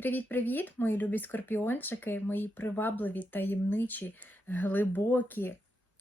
Привіт-привіт, мої любі скорпіончики, мої привабливі, таємничі, глибокі.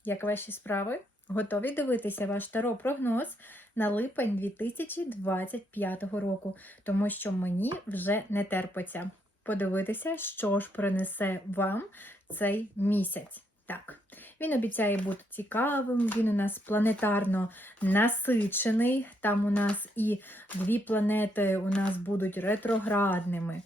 Як ваші справи? Готові дивитися ваш таро прогноз на липень 2025 року, тому що мені вже не терпиться подивитися, що ж принесе вам цей місяць. Так, він обіцяє бути цікавим, він у нас планетарно насичений. Там у нас і дві планети у нас будуть ретроградними,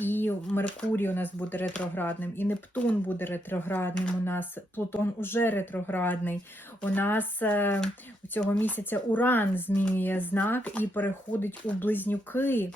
і Меркурій у нас буде ретроградним, і Нептун буде ретроградним. У нас Плутон уже ретроградний. У нас е, у цього місяця Уран змінює знак і переходить у близнюки.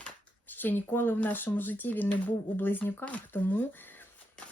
Ще ніколи в нашому житті він не був у близнюках, тому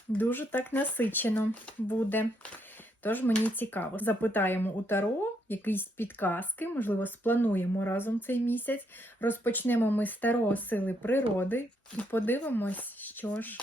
дуже так насичено буде. Тож мені цікаво. Запитаємо у Таро якісь підказки, можливо, сплануємо разом цей місяць. Розпочнемо ми з Таро сили природи і подивимось, що ж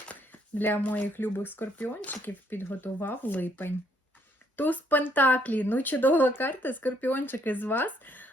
для моїх любих скорпіончиків підготував липень. Туз Пентаклі, ну чудова карта, скорпіончики з вас.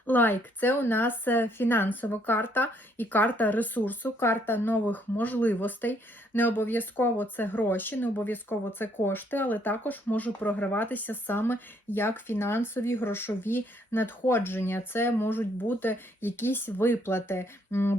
Лайк, це у нас е, фінансова карта і карта ресурсу, карта нових можливостей. Не обов'язково це гроші, не обов'язково це кошти, але також може програватися саме як фінансові грошові надходження. Це можуть бути якісь виплати,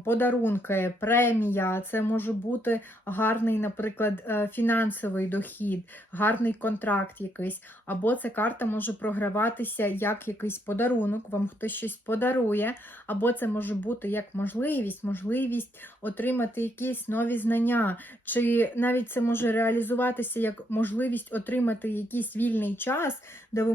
подарунки, премія. Це може бути гарний, наприклад, е, фінансовий дохід, гарний контракт якийсь. Або ця карта може програватися як якийсь подарунок, вам хтось щось подарує, або це може бути як можливість, можливість отримати якісь нові знання. Чи навіть це може реалізуватися як можливість отримати якийсь вільний час, де ви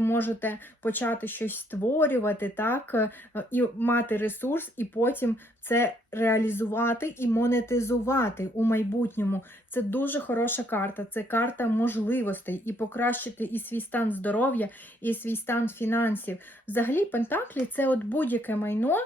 можете почати щось створювати, так, е, і мати ресурс, і потім це реалізувати і монетизувати у майбутньому. Це дуже хороша карта. Це карта можливостей і покращити і свій стан здоров'я, і свій стан фінансів. Взагалі, Пентаклі це от будь-яке майно,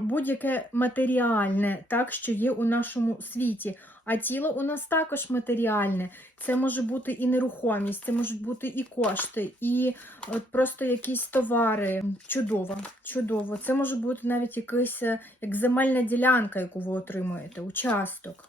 будь-яке матеріальне, так, що є у нашому світі. А тіло у нас також матеріальне. Це може бути і нерухомість, це можуть бути і кошти, і от просто якісь товари. Чудово, чудово. Це може бути навіть якийсь е, як земельна ділянка, яку ви отримуєте, участок.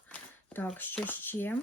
Так, що ще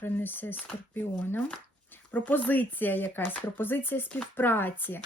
принесе скорпіона? Пропозиція якась, пропозиція співпраці.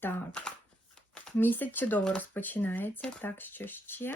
Так, місяць чудово розпочинається. Так, що ще?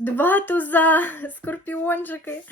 Два туза, скорпіончики.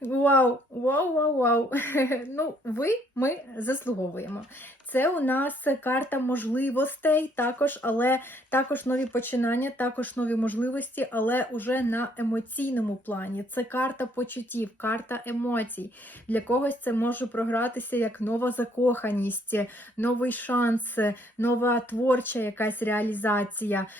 Вау, вау, вау, вау. Ну, ви ми заслуговуємо. Це у нас карта можливостей, також, але також нові починання, також нові можливості, але уже на емоційному плані. Це карта почуттів, карта емоцій. Для когось це може програтися як нова закоханість, новий шанс, нова творча якась реалізація.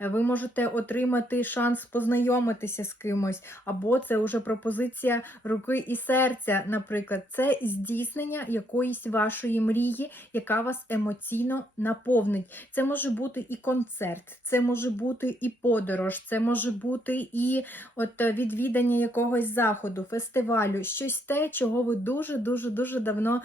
Ви можете отримати шанс познайомитися з кимось, або це вже пропозиція руки і серця, наприклад, це здійснення якоїсь вашої мрії, яка вас емоційно наповнить. Це може бути і концерт, це може бути і подорож, це може бути і от е, відвідання якогось заходу, фестивалю, щось те, чого ви дуже-дуже дуже давно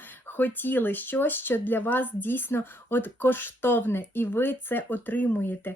хотіли, щось, що для вас дійсно от коштовне, і ви це отримуєте.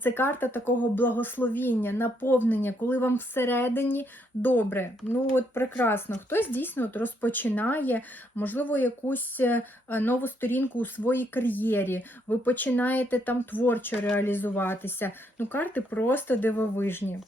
Це карта такого благословіння, наповнення, коли вам всередині добре. Ну от прекрасно. Хтось дійсно от розпочинає, можливо, якусь е, нову сторінку у своїй кар'єрі. Ви починаєте там творчо реалізуватися. Ну, карти просто дивовижні.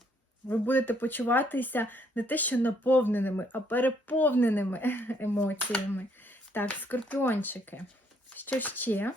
Ви будете почуватися не те, що наповненими, а переповненими емоціями. Так, скорпіончики. Що ще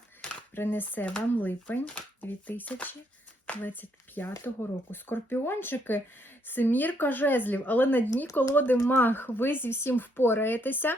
принесе вам липень 2025 року? Скорпіончики, семірка жезлів, але на дні колоди мах. Ви зі всім впораєтеся.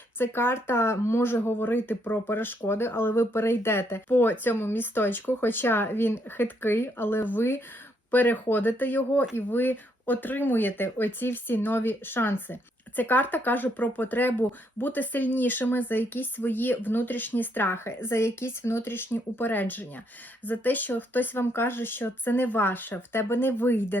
Ця карта може говорити про перешкоди, але ви перейдете по цьому місточку, хоча він хиткий, але ви переходите його і ви отримуєте оці всі нові шанси. Ця карта каже про потребу бути сильнішими за якісь свої внутрішні страхи, за якісь внутрішні упередження, за те, що хтось вам каже, що це не ваше, в тебе не вийде,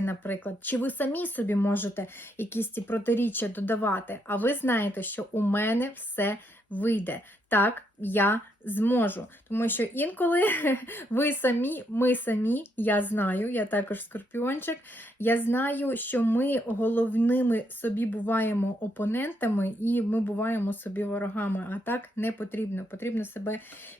наприклад, чи ви самі собі можете якісь ці протиріччя додавати, а ви знаєте, що у мене все вийде. Так, я зможу. Тому що інколи ви самі, ми самі, я знаю, я також скорпіончик. Я знаю, що ми головними собі буваємо опонентами і ми буваємо собі ворогами. А так не потрібно. Потрібно себе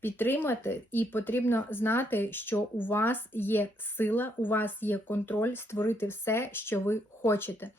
підтримати, і потрібно знати, що у вас є сила, у вас є контроль створити все, що ви хочете.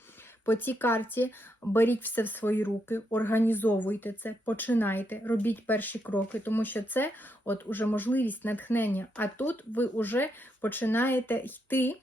По цій карті беріть все в свої руки, організовуйте це, починайте, робіть перші кроки, тому що це от уже можливість натхнення. А тут ви вже починаєте йти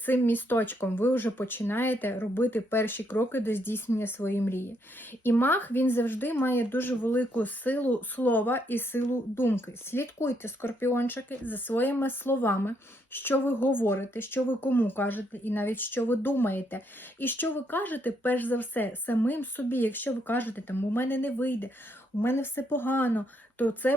цим місточком, ви вже починаєте робити перші кроки до здійснення своєї мрії. І маг він завжди має дуже велику силу слова і силу думки. Слідкуйте, скорпіончики, за своїми словами, що ви говорите, що ви кому кажете, і навіть що ви думаєте. І що ви кажете, перш за все, самим собі, якщо ви кажете, там у мене не вийде, у мене все погано, то це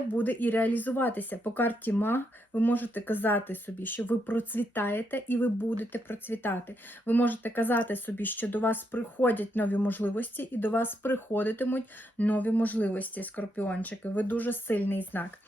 буде і реалізуватися. По карті маг ви можете казати собі, що ви процвітаєте і ви будете процвітати. Ви можете казати собі, що до вас приходять нові можливості, і до вас приходитимуть нові можливості, скорпіончики. Ви дуже сильний знак.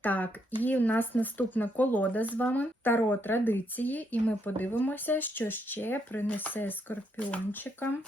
Так, і у нас наступна колода з вами Таро традиції, і ми подивимося, що ще принесе скорпіончикам.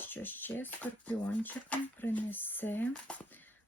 Що ще скорпіончикам принесе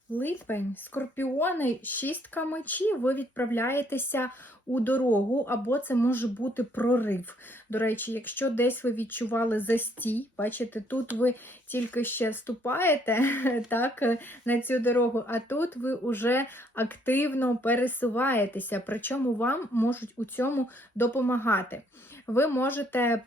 липень. Скорпіони, шістка мечів, ви відправляєтеся у дорогу, або це може бути прорив. До речі, якщо десь ви відчували застій, бачите, тут ви тільки ще ступаєте так, на цю дорогу, а тут ви вже активно пересуваєтеся, причому вам можуть у цьому допомагати. Ви можете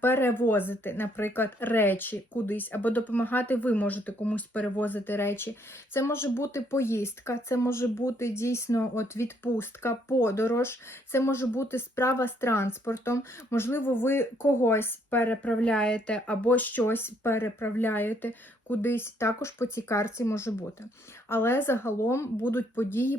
перевозити, наприклад, речі кудись, або допомагати, ви можете комусь перевозити речі. Це може бути поїздка, це може бути дійсно от відпустка, подорож, це може бути справа з транспортом. Можливо, ви когось переправляєте або щось переправляєте кудись. Також по цій карті може бути. Але загалом будуть події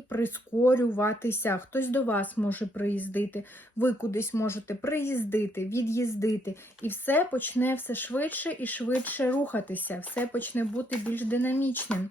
прискорюватися. Хтось до вас може приїздити, ви кудись можете приїздити, від'їздити, і все почне все швидше і швидше рухатися, все почне бути більш динамічним.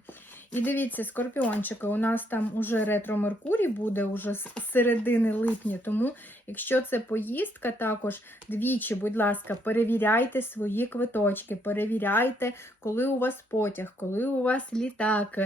І дивіться, скорпіончики, у нас там уже ретро Меркурій буде уже з середини липня, тому якщо це поїздка, також двічі, будь ласка, перевіряйте свої квиточки, перевіряйте, коли у вас потяг, коли у вас літак.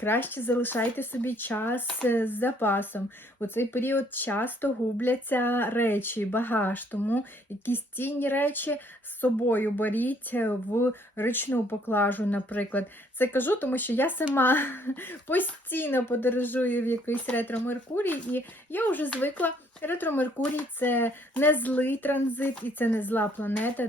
Краще залишайте собі час е, з запасом. У цей період часто губляться речі, багаж, тому якісь цінні речі з собою беріть е, в ручну поклажу, наприклад. Це кажу, тому що я сама постійно подорожую в якийсь ретро-меркурій, і я вже звикла. Ретро-меркурій це не злий транзит і це не зла планета,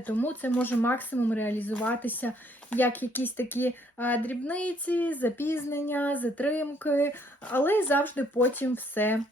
тому це може максимум реалізуватися як якісь такі дрібниці, запізнення, затримки, але завжди потім все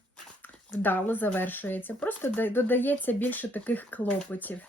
вдало завершується. Просто додається більше таких клопотів.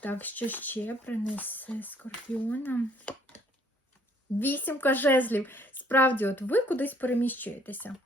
Так, що ще принесе скорпіона? Вісімка жезлів. Справді, от ви кудись переміщуєтеся.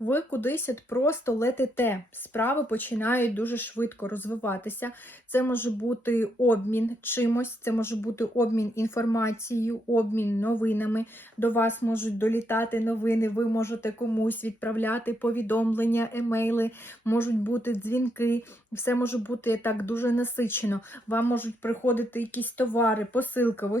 Ви кудись от просто летите. Справи починають дуже швидко розвиватися. Це може бути обмін чимось, це може бути обмін інформацією, обмін новинами. До вас можуть долітати новини, ви можете комусь відправляти повідомлення, емейли, можуть бути дзвінки. Все може бути так дуже насичено. Вам можуть приходити якісь товари, посилки, ви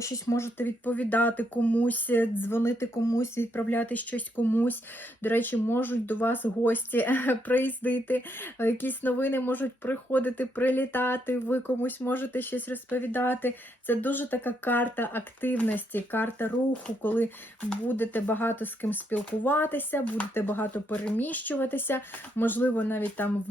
щось можете відповідати комусь, дзвонити комусь, відправляти щось комусь. До речі, можуть до вас гості приїздити, е, якісь новини можуть приходити, прилітати, ви комусь можете щось розповідати. Це дуже така карта активності, карта руху, коли будете багато з ким спілкуватися, будете багато переміщуватися, можливо, навіть там в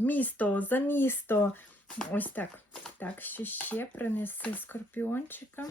місто, за місто. Ось так. Так, що ще принесе скорпіончика.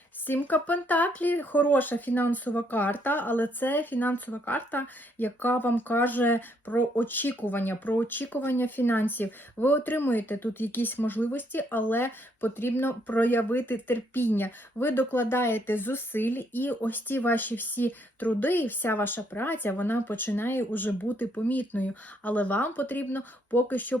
Сімка Пентаклі хороша фінансова карта, але це фінансова карта, яка вам каже про очікування, про очікування фінансів. Ви отримуєте тут якісь можливості, але потрібно проявити терпіння. Ви докладаєте зусиль, і ось ці ваші всі труди, і вся ваша праця, вона починає уже бути помітною. Але вам потрібно поки що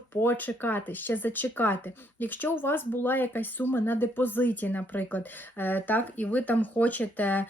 почекати, ще зачекати. Якщо у вас була якась сума на депозиті, наприклад, е, так і ви там хочете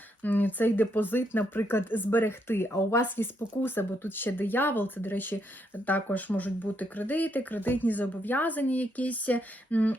цей депозит, наприклад, зберегти. А у вас є спокуса, бо тут ще диявол, це, до речі, також можуть бути кредити, кредитні зобов'язання якісь.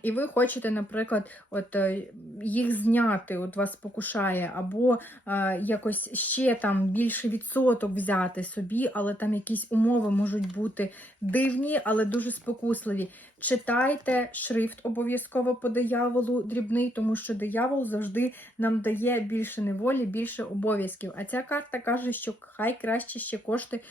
І ви хочете, наприклад, от е, їх зняти, от вас спокушає, або е, якось ще там більше відсоток взяти собі, але там якісь умови можуть бути дивні, але дуже спокусливі. Читайте шрифт обов'язково по дияволу дрібний, тому що диявол завжди нам дає більше неволі, більше обов'язків. А ця карта каже, що хай краще ще кошти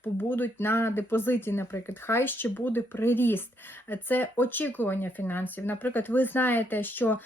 побудуть на депозиті, наприклад, хай ще буде приріст. Це очікування фінансів. Наприклад, ви знаєте, що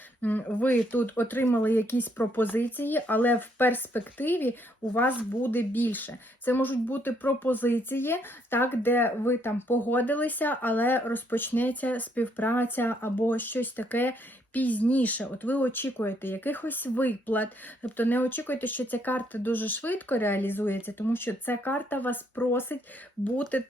ви тут отримали якісь пропозиції, але в перспективі у вас буде більше. Це можуть бути пропозиції, так, де ви там погодилися, але розпочнеться співпраця або щось таке пізніше. От ви очікуєте якихось виплат. Тобто не очікуйте, що ця карта дуже швидко реалізується, тому що ця карта вас просить бути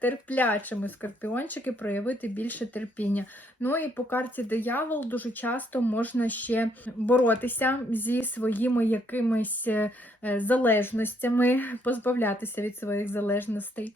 терплячими, скорпіончики, проявити більше терпіння. Ну і по карті диявол дуже часто можна ще боротися зі своїми якимись е, залежностями, позбавлятися від своїх залежностей.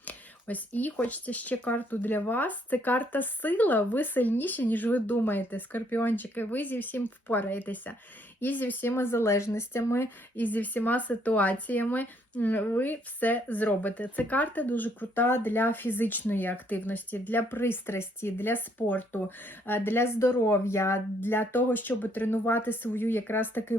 Ось і хочеться ще карту для вас. Це карта сила. Ви сильніші, ніж ви думаєте. Скорпіончики, ви зі всім впораєтеся. І зі всіма залежностями, і зі всіма ситуаціями ви все зробите. Це карта дуже крута для фізичної активності, для пристрасті, для спорту, е, для здоров'я, для того, щоб тренувати свою якраз таки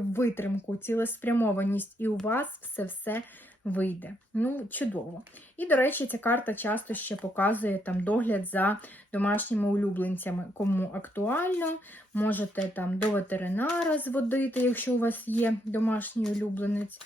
витримку, цілеспрямованість. І у вас все-все вийде. Ну, чудово. І, до речі, ця карта часто ще показує там догляд за домашніми улюбленцями. Кому актуально, можете там до ветеринара зводити, якщо у вас є домашній улюбленець.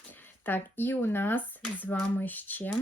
Так, і у нас з вами ще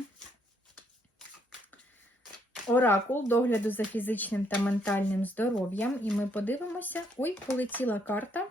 оракул догляду за фізичним та ментальним здоров'ям. І ми подивимося. Ой, полетіла карта.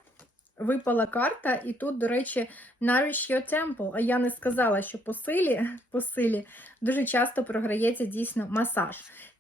Випала карта, і тут, до речі, Nourish Your Temple. А я не сказала, що по силі, по силі дуже часто програється дійсно масаж.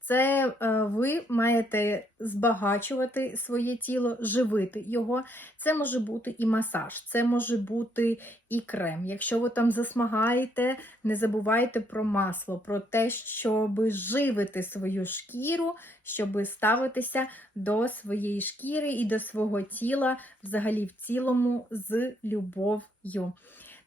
Це е, ви маєте збагачувати своє тіло, живити його. Це може бути і масаж, це може бути і крем. Якщо ви там засмагаєте, не забувайте про масло, про те, щоб живити свою шкіру, щоб ставитися до своєї шкіри і до свого тіла, взагалі в цілому, з любов'ю.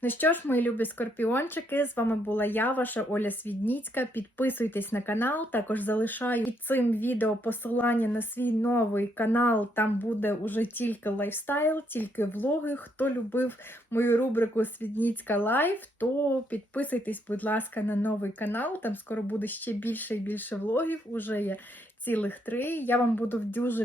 Ну що ж, мої любі скорпіончики, з вами була я, ваша Оля Свідніцька. Підписуйтесь на канал, також залишаю під цим відео посилання на свій новий канал. Там буде уже тільки лайфстайл, тільки влоги. Хто любив мою рубрику Свідніцька Лайф, то підписуйтесь, будь ласка, на новий канал. Там скоро буде ще більше і більше влогів. Уже є цілих три. Я вам буду дуже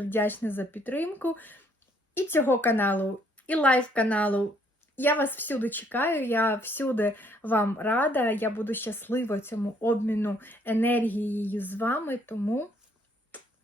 вдячна за підтримку і цього каналу, і лайф каналу. Я вас всюди чекаю, я всюди вам рада. Я буду щаслива цьому обміну енергією з вами. Тому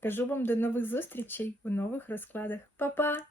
кажу вам до нових зустрічей у нових розкладах. Па-па!